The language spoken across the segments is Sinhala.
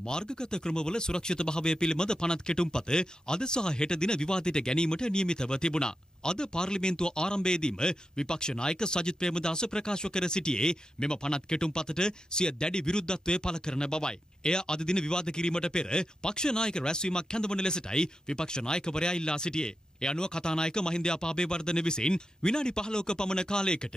මාර්ගගත ක්‍රමවල සුරක්ෂිත භාවය පිළිබඳ පනත් කෙටුම්පත අද සහ හෙට දින විවාදයට ගැනීමට නියමිතව තිබුණා. අද පාර්ලිමේන්තුව ආරම්භයේදීම විපක්ෂ නායක සජිත් ප්‍රේමදාස ප්‍රකාශ කර සිටියේ මෙම පනත් කෙටුම්පතට සිය දැඩි විරුද්ධත්වය පළ කරන බවයි. එය අද දින විවාද කිරීමට පෙර පක්ෂ නායක රැස්වීමක් හැඳවන ලෙසටයි විපක්ෂ නායකවරයා ඉල්ලා සිටියේ. එ අනුව කතානායක මහින්දයාපාබේ වර්ධන විසින් විනාඩි පහලෝක පමණ කාලයකට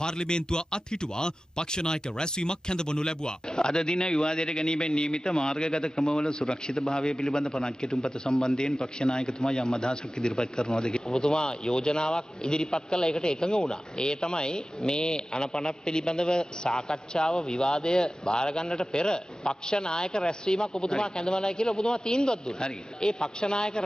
පාර්ලිමේන්තුව අත්හිටුවා පක්ෂනායක රැස්වීමක් හැඳවනු ලැබවා. අද දින විවාදයට ගැනීමෙන් නියමිත මාර්ගගත ක්‍රමවල සුරක්ෂිත භාවය පිළිබඳ පනත් කෙටුම්පත සම්බන්ධයෙන් පක්ෂනායකතුමා යම් අදහසක් ඉදිරිපත් කරනවාද කියලා. ඔබතුමා යෝජනාවක් ඉදිරිපත් කළ එකට එකඟ වුණා. ඒ තමයි මේ අනපනත් පිළිබඳව සාකච්ඡාව විවාදය බාරගන්නට පෙර පක්ෂ නායක රැස්වීමක් ඔබතුමා කැඳවලා කියලා ඔබතුමා තීන්දුවක් දුන්නා. හරි. ඒ පක්ෂ නායක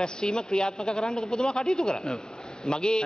රැස්වීම ක්‍රියාත්මක කරන්න ඔබතුමා කටයුතු කරා. ඔව්. මගේ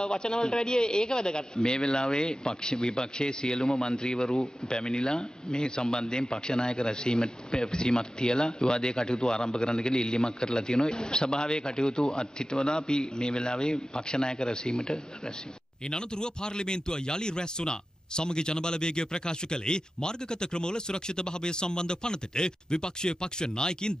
වචනවලට වැඩිය ඒක වැදගත්. මේ වෙලාවේ පක්ෂ විපක්ෂයේ සියලුම මන්ත්‍රීවරු පැමිණිලා මේ සම්බන්ධයෙන් පක්ෂනායක රැස්වීමට පැසීමක් තියලා විවාදයේ කටයුතු ආරම්භ කරන්න කියලා ඉල්ලීමක් කරලා තියෙනවා. සභාවේ කටයුතු අත්හිටවලා අපි මේ වෙලාවේ පක්ෂනායක රැස්වීමට රැස්වීම. ඉන් අනතුරුව පාර්ලිමේන්තුව යළි රැස් වුණා. සමග ජනබලවේගය ප්‍රකාශ කළේ මාර්ගගත ක්‍රමවල සුරක්ෂිත භාවය සම්බන්ධ පනතට විපක්ෂය පක්ෂ නායකින්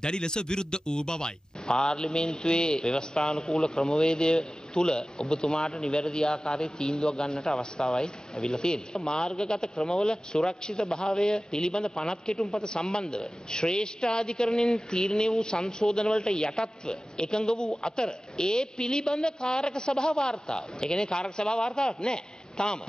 දැඩි ලෙස විරුද්ධ වූ බවයි. පාර්ලිමේන්තුවේ ව්‍යවස්ථානුකූල ක්‍රමවේදය තුළ ඔබතුමාට නිවැරදි ආකාරයේ තීන්දුවක් ගන්නට අවස්ථාවයි ඇවිල්ලා තියෙන්නේ. මාර්ගගත ක්‍රමවල සුරක්ෂිත භාවය පිළිබඳ පනත් කෙටුම්පත සම්බන්ධව ශ්‍රේෂ්ඨාධිකරණයෙන් තීරණය වූ සංශෝධනවලට යටත්ව එකඟ වූ අතර ඒ පිළිබඳ කාරක සභා වාර්තාව. ඒ කියන්නේ කාරක සභා වාර්තාවක් නෑ. තාම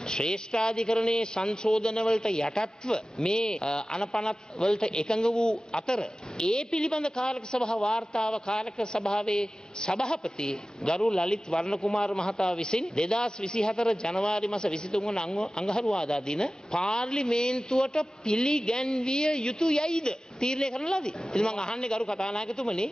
ශ්‍රේෂ්ඨාධිකරණයේ සංශෝධනවලට යටත්ව මේ අ, අනපනත් වලට එකඟ වූ අතර ඒ පිළිබඳ කාලක සභා වාර්තාව කාලක සභාවේ සභහපති ගරු ලලිත් වර්ණකුමාර මහතා විසින් දෙදස් විසිහතර ජනවාරි මස විසිතුන්වන අඟහරුවාදා දින පාර්ලිමේන්තුවට පිළිගැන්විය යුතු යයිද? තීරණය කරන ලදී. ඉතින් මං අහන්නේ ගරු කතානායකතුමනි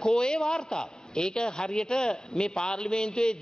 කෝයේ වාර්තාව. ඒක හරියට මේ පාර්ලිමේන්තුවේ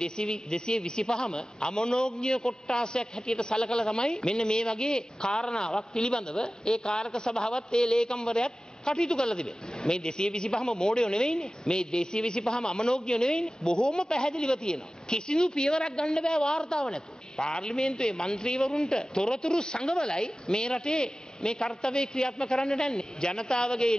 දෙසිය විසි පහම අමනෝග්ඥය කොට්ටාසයක් හැටියට සලකල තමයි මෙන්න මේ වගේ කාරණාවක් පිළිබඳව ඒ කාරක සභාවත් ඒ ලේකම්වරයත් කටයුතු කල තිබේ. මේ දෙසිය විසි පහම මෝඩයෝ නෙවෙයිනේ. මේ දෙසිය විසි පහම අමනෝග්‍යෝ නෙවෙයිනේ. බොහෝම පැහැදිලිව තියෙනවා. කිසිදු පියවරක් ගන්න බෑ වාර්තාව නැතු පාර්ලිමේන්තුවේ මන්ත්‍රීවරුන්ට තොරතුරු සංගවලයි මේ රටේ මේ කර්තව්‍ය ක්‍රියාත්ම කරන්න නැන්නේ. ජනතාවගේ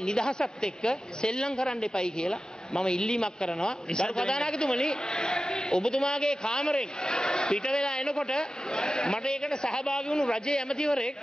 නිදහසත් එක්ක සෙල්ලම් කරන්න එපයි කියලා මම ඉල්ලීමක් කරනවා. ගරු ප්‍රධානාධිපතිතුමනි ඔබතුමාගේ කාමරෙන් පිට වෙලා එනකොට මට ඒකට සහභාගී වුණු රජයේ ඇමතිවරයෙක්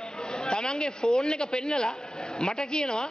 තමන්ගේ ෆෝන් එක පෙන්නලා මට කියනවා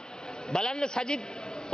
බලන්න සජිත්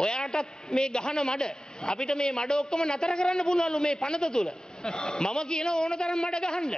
ඔයාටත් මේ ගහන මඩ. අපිට මේ මඩ ඔක්කොම නතර කරන්න පුළුවන්ලු මේ පනත තුල. මම කියන ඕන තරම් මඩ ගහන්න.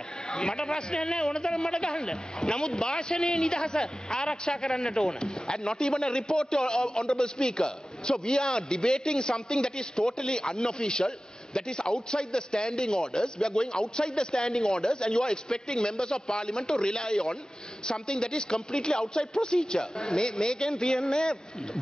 මට ප්‍රශ්නයක් නැහැ ඕන තරම් මඩ ගහන්න. නමුත් භාෂණයේ නිදහස ආරක්ෂා කරන්නට ඕන. And not even a report, uh, uh, Honorable Speaker. So we are debating something that is totally unofficial, that is outside the standing orders. We are going outside the standing orders and you are expecting members of parliament to rely on something that is completely outside procedure. මේ- මේකෙන් තියෙන්නේ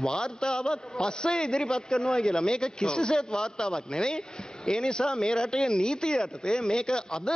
වාර්තාවක් පස්සේ ඉදිරිපත් කරනවා කියලා මේක කිසිසේත් වාර්තාවක් නෙවෙයි ඒ නිසා මේ රටේ නීතිය යටතේ මේක අද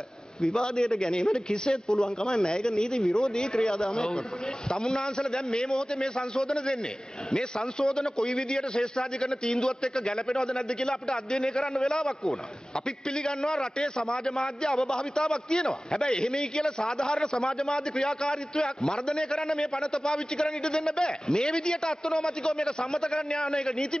විවාදයට ගැනීමට කිසිසේත් පුළුවන්කම නැහැ ඒක නීති විරෝධී ක්‍රියාදාමයක්. තමුන්නාන්සල දැන් මේ මොහොතේ මේ සංශෝධන දෙන්නේ. මේ සංශෝධන කොයි විදියට ශ්‍රේෂ්ඨාධිකරණ තීන්දුවත් එක්ක ගැලපෙනවද නැද්ද කියලා අපිට අධ්‍යයනය කරන්න වෙලාවක් වුණා. අපිත් පිළිගන්නවා රටේ සමාජ මාධ්‍ය අවභාවිතාවක් තියෙනවා. හැබැයි එහෙමයි කියලා සාධාරණ සමාජ මාධ්‍ය ක්‍රියාකාරීත්වයක් මර්ධනය කරන්න මේ පනත පාවිච්චි කරන්න ඉඩ දෙන්න බෑ. මේ විදියට අත්නෝමතිකව මේක සම්මත කරන්න යන එක නීති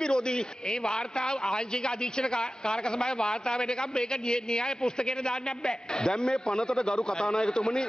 විරෝධී. ඒ වාර්තාව ආංශික අධීක්ෂණ කාරක සභාවේ වාර්තාව වෙනකම් මේක න්‍ය- න්‍යාය පුස්තකයට දාන්න බෑ. දැන් මේ පනතට ගරු කතානායකතුමනි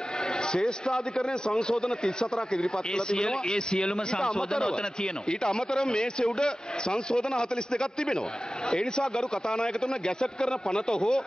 ශ්‍රේෂ්ඨාධිකරණය සංශෝධන 34ක් ඉදිරිපත් කළා තිබෙනවා. ඒ සියලුම සංශෝධන ඔතන තියෙනවා. ඊට අමතරව මේ සෙව්ඩ සංශෝධන 42ක් තිබෙනවා. ඒ නිසා ගරු කතානායකතුමා ගැසට් කරන පනත හෝ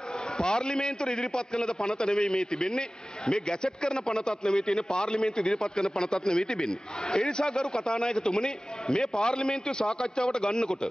පාර්ලිමේන්තුව ඉදිරිපත් කළද පනත නෙවෙයි මේ තිබෙන්නේ. මේ ගැසට් කරන පනතත් නෙවෙයි තියෙන්නේ පාර්ලිමේන්තුව ඉදිරිපත් කරන පනතත් නෙවෙයි තිබෙන්නේ. ඒ නිසා ගරු කතානායකතුමනි මේ පාර්ලිමේන්තුවේ සාකච්ඡාවට ගන්නකොට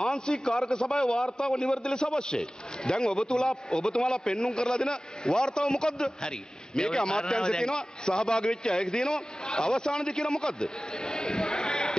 ආංශික කාරක සභාවේ වාර්තාව නිවැරදි ලෙස අවශ්‍යයි. දැන් ඔබතුලා ඔබතුමාලා පෙන්눔 කරලා දෙන වාර්තාව මොකද්ද? හරි. මේක අමාත්‍යංශ කාරණාව තියෙනවා සහභාගී වෙච්ච අය තියෙනවා අවසානදී කියන මොකද්ද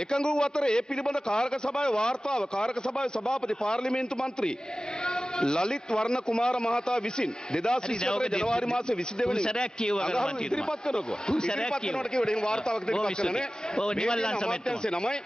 එකඟ වූ අතර ඒ පිළිබඳ කාරක සභාවේ වාර්තාව කාරක සභාවේ සභාපති පාර්ලිමේන්තු මන්ත්‍රී ලලිත් වර්ණ කුමාර මහතා විසින් හරි, දැන් 2024 ඔක ජනවාරි මාසේ 22 වෙනි ගරු අඟහරු මන්ත්‍රීතුමා. ඉදිරිපත් කරනවා කරනකොට කියවුවා. කිව්වට එහෙම වාර්තාවක් බොහොම ඉදිරිපත් කළා නේ ස්තුතියි. ඔව්, නිමල් ලංස අමාත්‍යංශේ නමයි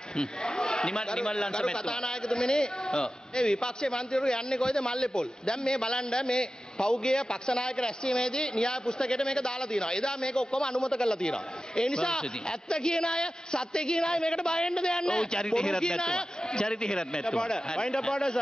නිමල් නිමල් ලංස ගරු මැතිතුමා. කතානායකතුමනි ඔව්. ඒ විපක්ෂේ මන්ත්‍රීවරු යන්නේ කොයිද මල්ලේපොල්. දැන් මේ බලන්න මේ පෞගේ පක්ෂනායක රැස්වීමේදී න්‍යාය පුස්තකයට මේක දාලා තියෙනවා. එදා මේක ඔක්කොම අනුමත කරලා තියෙනවා. ඒ නිසා. ඇත්ත කියන අය සත්‍ය කියන අය මේකට බය වෙන්න දෙයක් ඔව් නැහැ. චරිත බොරු හිරත් මැතිතුමා. චරිත හිරත් මැතිතුමා. හරි. පයින්ට පාඩස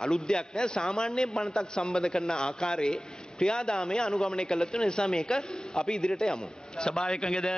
අලුත් දෙයක් නෑ සාමාන්‍යයෙන් පනතක් සම්බඳ කරන ආකාරයේ ක්‍රියාදාමය අනුගමනය කළත්තු නිසා මේක අපි ඉදිරියට යමු. සභාවකගෙද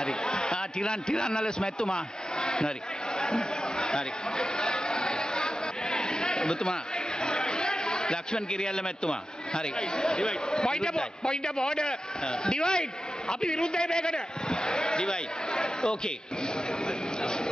හරි ආ, ටිරන් ටිරන් අලස් මැත්තුමා හරි හරි ඔබතුමා ලක්ෂ්මන් කිරියල්ල මැත්තුමා. හරි. පොයිට පොයිට බෝඩ ඩිවයින් අපි විරුද්ධය මේකට. දිවයි ඕකේ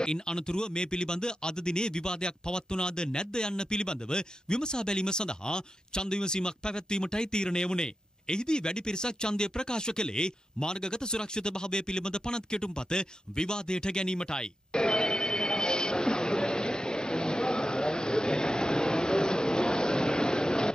ඉන් අනතුරුව මේ පිළිබඳ අද දිනේ විවාදයක් පවත්වනාද නැද්ද යන්න පිළිබඳව විමසා බැලීම සඳහා ඡන්ද විමසීමක් පැවැත්වීමටයි තීරණය වුණේ. එහිදී වැඩි පිරිසක් ඡන්දය ප්‍රකාශ කළේ මාර්ගගත සුරක්ෂිත භාවය පිළිබඳ පනත් කෙටුම්පත විවාදයට ගැනීමටයි.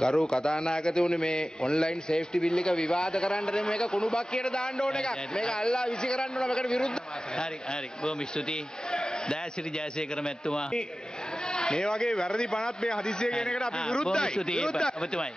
ගරු කතානායකතුවනි මේ ඔන්ලයින් සේෆ්ටි බිල් එක විවාද කරන්නට මේක කුණු බක්කියට දාන්න ඕන එක මේක අල්ලා විසි කරන්න ඕන. මේකට විරුද්ධ. හරි හරි. බොහොම ස්තුතියි. දෑසිරි ජයසේකර මැත්තුමා මේ වගේ වැරදි පනත් මේ හදිසිය කියන එකට අපි විරුද්ධයි.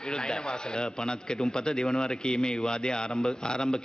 විරුද්ධයි. පනත් කෙටුම්පත දෙවනවර කීමේ විවාදය ආරම්භ ආරම්භ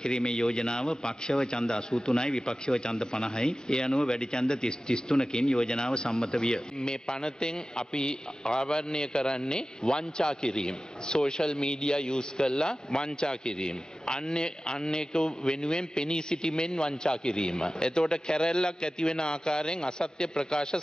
කිරීමේ යෝජනාව පක්ෂව ඡන්ද 83යි විපක්ෂව ඡන්ද 50යි ඒ අනුව වැඩි ඡන්ද 33කින් යෝජනාව සම්මත විය. මේ පනතෙන් අපි ආවරණය කරන්නේ වංචා කිරීම. සෝෂල් මීඩිය යස් කරලා වංචා කිරීම. අන්න අන්නෙක වෙනුවෙන් පෙනී සිටිමෙන් වංචා කිරීම. එතෝට කැරැල්ලක් ඇතිවෙන ආකාරයෙන් අසත්‍ය ප්‍රකාශ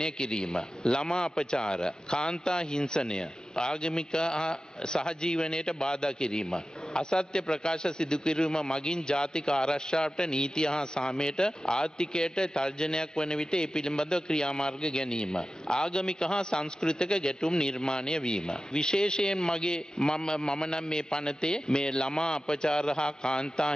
සංනිවේදනය කිරීම. ළමා අපචාර කාන්තා හිංසනය ආගමික හා සහජීවනයට බාධා කිරීම. අසත්‍ය ප්‍රකාශ සිදුකිරීම මගින් ජාතික ආරශ්ාවට නීතිය හා සාමයට ආර්ථිකයට තර්ජනයක් වන විට ඒ පිළිබඳ ක්‍රියාමාර්ග ගැනීම. ආගමික හා සංස්කෘතක ගැටුම් නිර්මාණය වීම. විශේෂයෙන් මගේ මම මමනම් මේ පනතේ මේ ළමා අපචාර හා කාන්තා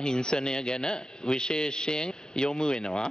හිංසනය ගැන විශේෂයෙන් යොමු වෙනවා.